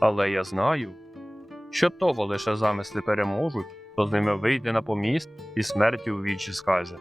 Але я знаю, що того лише замисли переможуть, то з ними вийде на поміст і смерті у вічі скаже.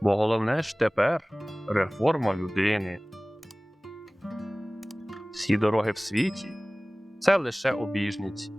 Бо головне ж тепер реформа людини. Всі дороги в світі це лише обіжниці.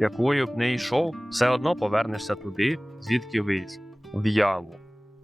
Якою б не йшов, все одно повернешся туди, звідки вийшов, в яму.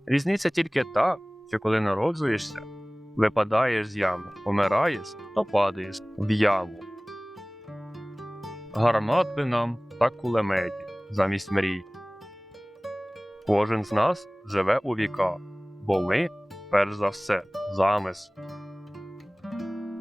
Різниця тільки та, що коли народжуєшся, випадаєш з ями, помираєш, то падаєш в яму. Гармат би нам та кулеметів замість мрій. Кожен з нас живе у віках, бо ми, перш за все, замисл.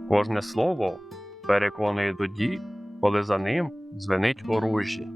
Кожне слово переконує тоді, коли за ним дзвенить оружжя.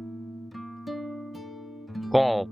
Ком,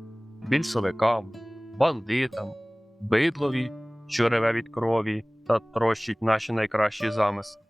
більшовикам, бандитам, бидлові, що реве від крові та трощить наші найкращі замисли.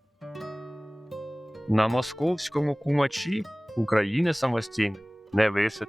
На московському кумачі України самостійно не вишит.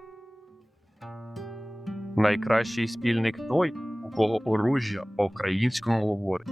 Найкращий спільник той, у кого оружжя по-українському говорить.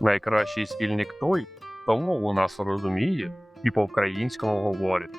Найкращий спільник той, хто мову нас розуміє і по-українському говорить.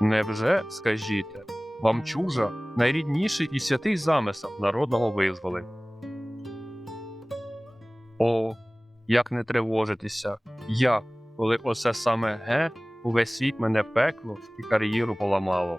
Невже, скажіте, вам чужа найрідніший і святий замисел народного визволення? О, як не тривожитися, як, коли оце саме ге увесь світ мене пекло і кар'єру поламало.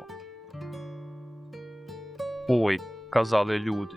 Ой, казали люди,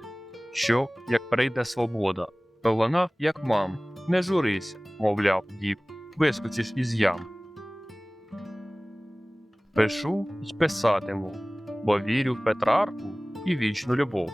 що як прийде свобода, то вона, як мам, не журися, мовляв, дід, вискочиш із ям. Пишу й писатиму, бо вірю в Петрарку і вічну любов.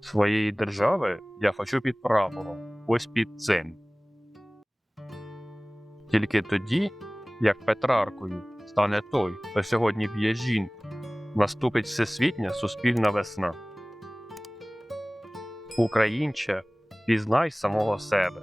Своєї держави я хочу під прапором, ось під цим. Тільки тоді, як Петраркою стане той, хто сьогодні б'є жінку, наступить всесвітня суспільна весна. Українче, пізнай самого себе.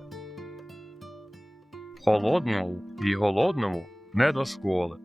Холодному і голодному не до школи.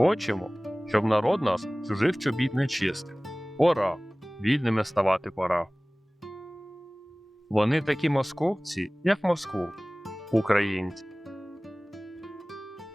Хочемо, щоб народ нас чужих чобіт не чистив. Пора, вільними ставати пора. Вони такі московці, як Москву, українці.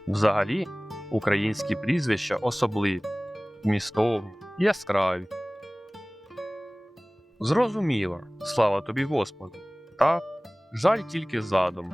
Взагалі, українські прізвища особливі, змістовні, яскраві. Зрозуміло, слава тобі Господи, та жаль тільки задум.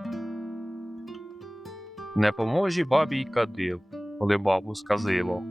Не поможі бабі й кадив, коли бабу сказило.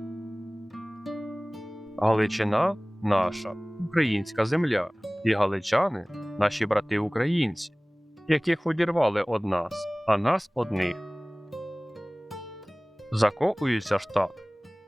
Галичина наша, українська земля, і галичани наші брати українці, яких одірвали од нас, а нас од них. Закопуються ж так,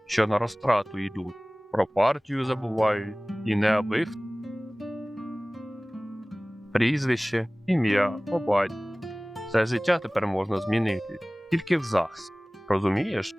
що на розтрату йдуть, про партію забувають і не. Прізвище, ім'я, побать. Це життя тепер можна змінити тільки в ЗАГС. Розумієш?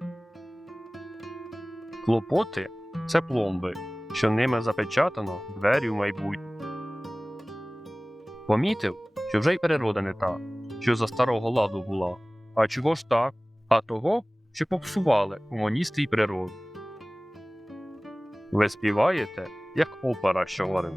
Клопоти це пломби, що ними запечатано двері в майбутнє. Помітив, що вже й природа не та, що за старого ладу була. А чого ж так? А того, що попсували комуністи й природу. Ви співаєте, як опера, що горем.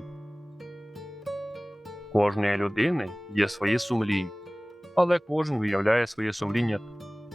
Кожної людини є свої сумління, але кожен виявляє своє сумління,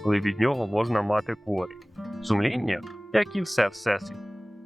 коли від нього можна мати корінь. Сумління, як і все всесвіт,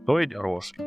стоїть грошей.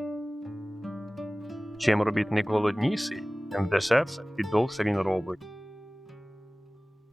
Чим робітник голодніший, тим дешевше і довше він робить.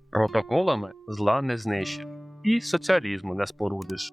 Протоколами зла не знищиш і соціалізму не спорудиш.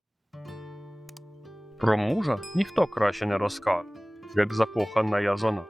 Про мужа ніхто краще не розкаже, як закохана я жона.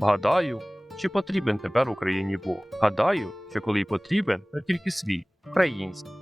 Гадаю, чи потрібен тепер Україні Бог. Гадаю, що коли й потрібен, то тільки свій, український,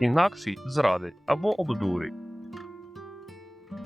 інакший зрадить або обдурить.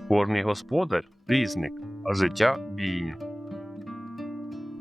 Кожний господар різник, а життя бійня.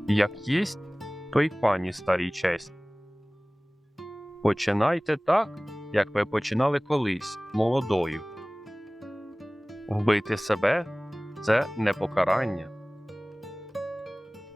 Як єсть, то й пані старій честь. Починайте так, як ви починали колись молодою. Вбити себе це не покарання.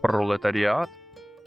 Пролетаріат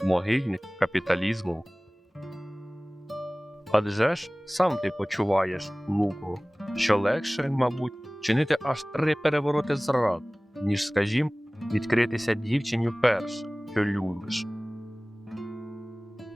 могильник капіталізму. Адже ж сам ти почуваєш, Луко, що легше, мабуть, чинити аж три перевороти зрад, ніж, скажім, відкритися дівчині вперше, що любиш.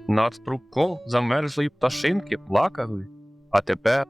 Над трубком замерзлої пташинки плакали, а тепер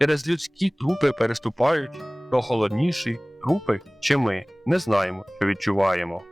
через людські трупи переступають, то холодніші трупи чи ми не знаємо, що відчуваємо.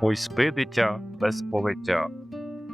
Ой спи, дитя, без повиття,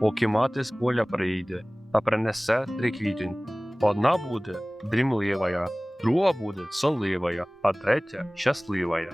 поки мати з поля прийде та принесе три квітень. Одна буде дрімливая, друга буде соливая, а третя щасливая.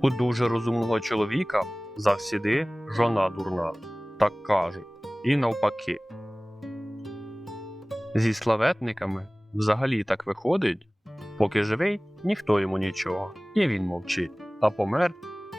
У дуже розумного чоловіка завсіди жона дурна, так кажуть, і навпаки. Зі славетниками взагалі так виходить, поки живий, ніхто йому нічого, і він мовчить, а помер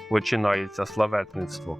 починається славетництво.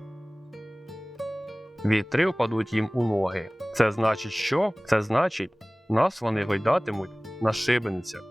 Вітри впадуть їм у ноги. Це значить, що? Це значить, нас вони гойдатимуть на шибеницях.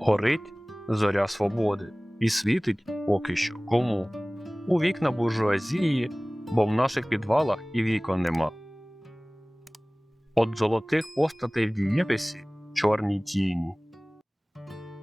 Горить зоря свободи і світить поки що кому? У вікна буржуазії, бо в наших підвалах і вікон нема. От золотих постатей в дієписі чорні тіні.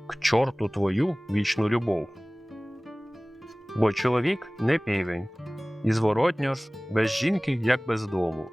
К чорту твою вічну любов. Бо чоловік не півень, і зворотньо ж без жінки, як без дому.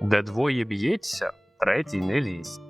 Де двоє б'ється, третій не лізь.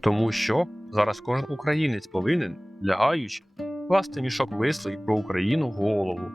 Тому що зараз кожен українець повинен, лягаючи, класти мішок мислей про Україну в голову,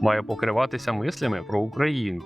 має покриватися мислями про Україну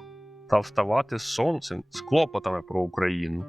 та вставати сонцем з клопотами про Україну.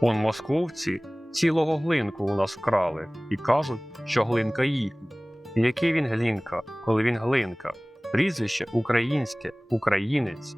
Он московці цілого глинку у нас вкрали і кажуть, що глинка їхня. І який він глінка, коли він глинка? Прізвище українське, українець.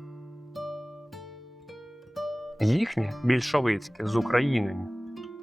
Їхнє більшовицьке з Україною.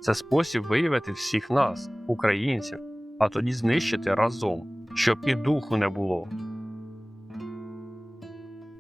Це спосіб виявити всіх нас, українців, а тоді знищити разом, щоб і духу не було.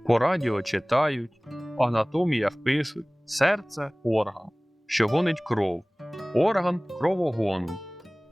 По радіо читають, в анатоміях серце орган, що гонить кров, орган кровогону.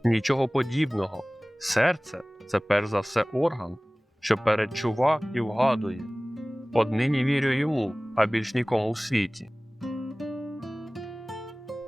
Нічого подібного. Серце це перш за все орган, що передчува і вгадує. Однині вірю йому, а більш нікому в світі.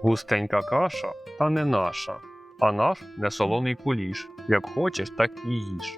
Густенька каша та не наша, а наш не солоний куліш. Як хочеш, так і їж.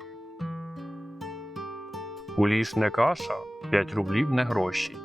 Куліш не каша, 5 рублів не гроші.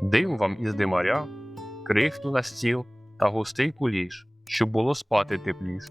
Дим вам із димаря, крихту на стіл та густий куліш, щоб було спати тепліш.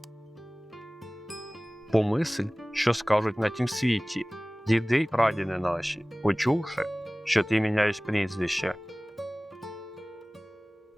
Помисль, що скажуть на тім світі, діди й прадіди наші, почувши, що ти міняєш прізвище.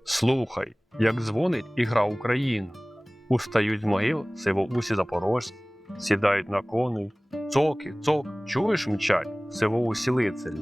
Слухай, як дзвонить і гра Україна. Устають з могил сивоусі запорожці, сідають на коней, цоки, цок, чуєш мчать сивоусі лицарі.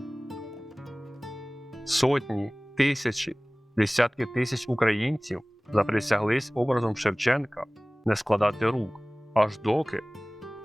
Сотні, тисячі, десятки тисяч українців заприсяглись образом Шевченка не складати рук, аж доки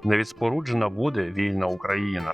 не відспоруджена буде вільна Україна.